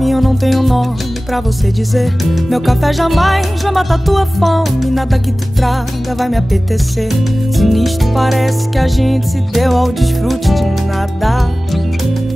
fome, eu não tenho nome pra você dizer. Meu café jamais vai matar tua fome, nada que tu traga vai me apetecer. Sinistro parece que a gente se deu ao desfrute de nada.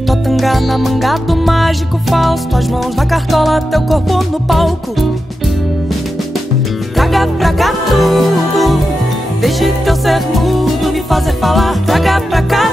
Totanga na manga do mágico falso, tuas mãos na cartola, teu corpo no palco. Traga pra cá tudo, deixe teu ser mudo me fazer falar. Traga pra cá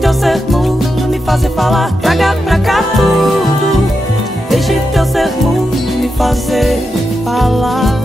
teu ser mudo fazer falar, traga pra cá tudo. Deixe teu ser mundo me fazer falar.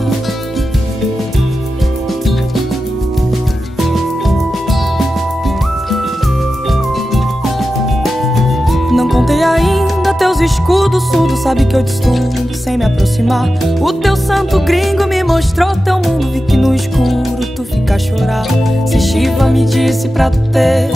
Não contei ainda teus escudos surdos, sabe que eu destruo sem me aproximar. O teu santo gringo me mostrou teu mundo, vi que no escuro tu fica a chorar. Se Shiva me disse pra ter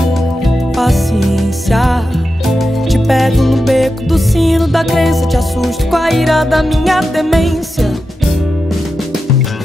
pego no beco do sino da crença, te assusto com a ira da minha demência.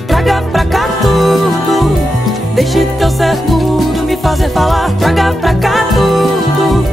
Traga pra cá tudo, deixe teu ser mudo me fazer falar. Traga pra cá tudo,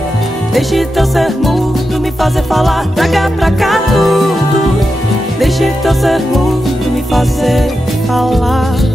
deixe teu ser mudo me fazer falar. Traga pra cá tudo, deixe teu ser mudo me fazer falar.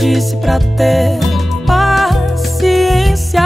Disse pra ter paciência.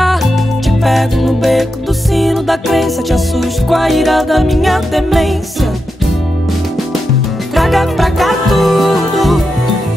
Te pego no beco do sino da crença, te assusto com a ira da minha demência. Traga pra cá tudo,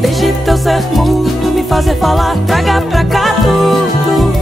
deixe teu ser mudo me fazer falar. Traga pra cá tudo,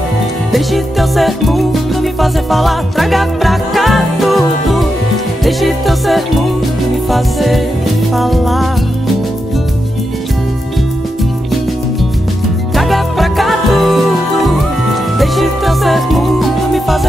deixe teu ser mudo me fazer falar. Traga pra cá tudo,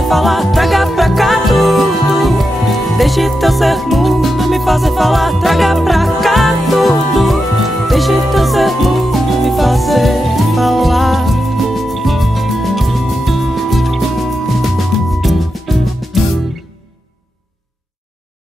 falar, traga pra cá tudo. Deixe teu ser mudo me fazer falar, traga pra